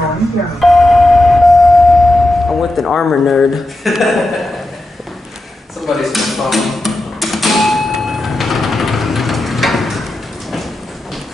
I'm with an armor nerd. Somebody's phone.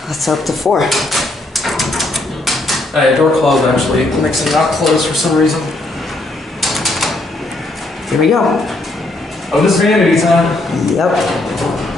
That's up to four. Uh, door closed actually. Makes it not closed for some reason. Here we go. Oh, this vanity time. Yep.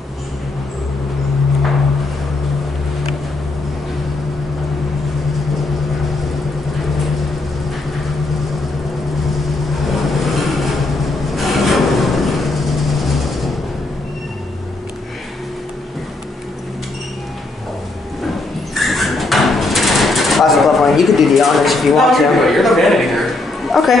Classic love line. You could do the honors if you want to. You're the vanity nerd. Okay.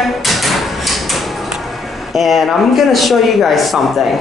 And I'm gonna show you guys something.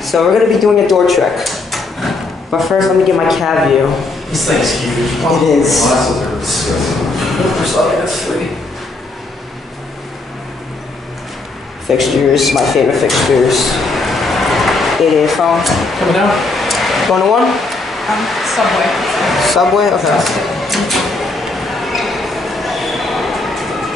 So we're gonna be doing a door trick. But first, let me get my cab view. This thing's huge. It is. Glasses are disgusting. Percent, that's three. Fixtures, my favorite fixtures. 88 phone. Coming out? Going to one? Um, Subway. Subway? Okay.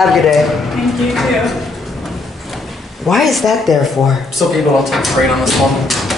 Have a good day. Thank you too. Why is that there for? So people don't take freight on this one.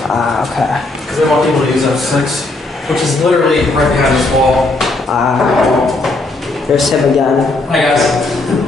Ah, okay. Because they want people to use F6, which is literally right behind this wall. Ah. There's him again. Hi guys.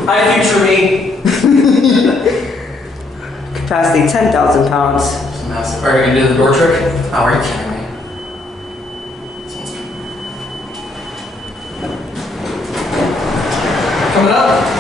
Hi future me. Capacity 10,000 pounds. It's massive. Are you gonna do the door trick? Oh, are you kidding me? Someone's Coming up.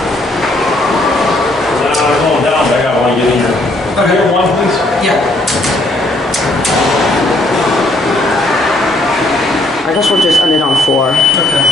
Nah, I'm going down, but I got one get in here. Okay. Here, one, please. Yeah. I guess we'll just end it on four. Okay.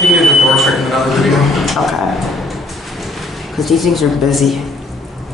You can do the door trick in another video. Okay. Because these things are busy.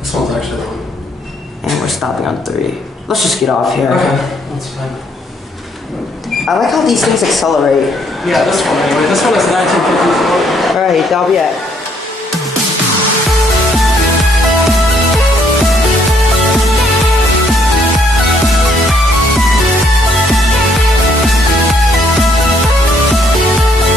This one's actually the one. And we're stopping on three. Let's just get off here. Okay. That's fine. I like how these things accelerate. Yeah, this one anyway. This one is 1954. Alright, that'll be it.